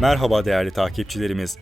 Merhaba değerli takipçilerimiz.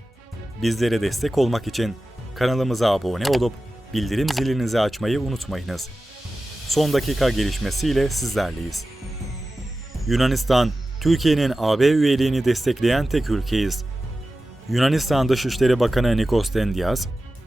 Bizlere destek olmak için kanalımıza abone olup bildirim zilinizi açmayı unutmayınız. Son dakika gelişmesiyle sizlerleyiz. Yunanistan, Türkiye'nin AB üyeliğini destekleyen tek ülkeyiz. Yunanistan Dışişleri Bakanı Nikos Dendias,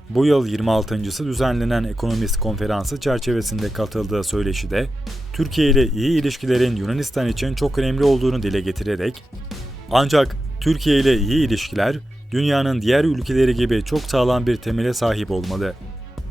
bu yıl 26.sı düzenlenen ekonomist konferansı çerçevesinde katıldığı söyleşide, Türkiye ile iyi ilişkilerin Yunanistan için çok önemli olduğunu dile getirerek, ancak Türkiye ile iyi ilişkiler, dünyanın diğer ülkeleri gibi çok sağlam bir temele sahip olmalı.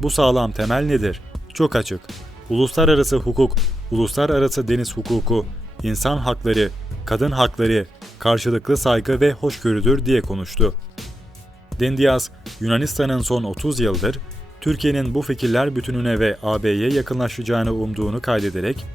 Bu sağlam temel nedir? Çok açık. Uluslararası hukuk, uluslararası deniz hukuku, insan hakları, kadın hakları, karşılıklı saygı ve hoşgörüdür diye konuştu. Dendias, Yunanistan'ın son 30 yıldır Türkiye'nin bu fikirler bütününe ve AB'ye yakınlaşacağını umduğunu kaydederek,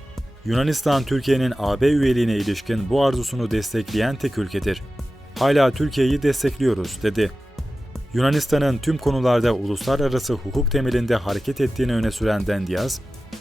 Yunanistan Türkiye'nin AB üyeliğine ilişkin bu arzusunu destekleyen tek ülkedir. Hala Türkiye'yi destekliyoruz, dedi. Yunanistan'ın tüm konularda uluslararası hukuk temelinde hareket ettiğini öne süren Dendias,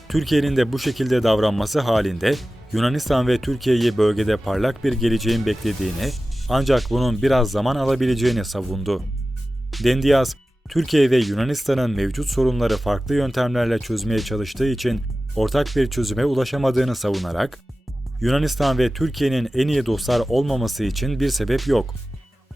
Türkiye'nin de bu şekilde davranması halinde Yunanistan ve Türkiye'yi bölgede parlak bir geleceğin beklediğini ancak bunun biraz zaman alabileceğini savundu. Dendias, Türkiye ve Yunanistan'ın mevcut sorunları farklı yöntemlerle çözmeye çalıştığı için ortak bir çözüme ulaşamadığını savunarak, Yunanistan ve Türkiye'nin en iyi dostlar olmaması için bir sebep yok.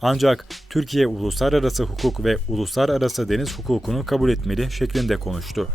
Ancak Türkiye uluslararası hukuk ve uluslararası deniz hukukunu kabul etmeli şeklinde konuştu.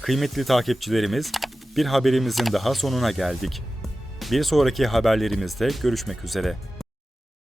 Kıymetli takipçilerimiz, bir haberimizin daha sonuna geldik. Bir sonraki haberlerimizde görüşmek üzere.